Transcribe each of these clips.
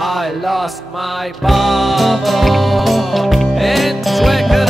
I lost my bubble in Twickenham.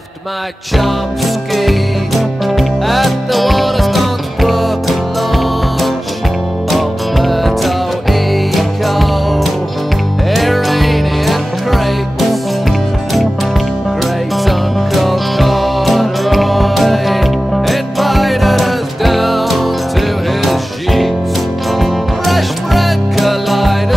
left my Chomsky at the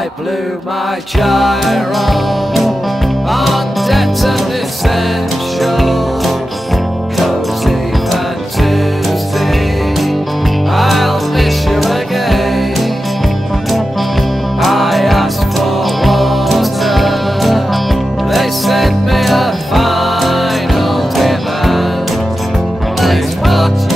I blew my gyro.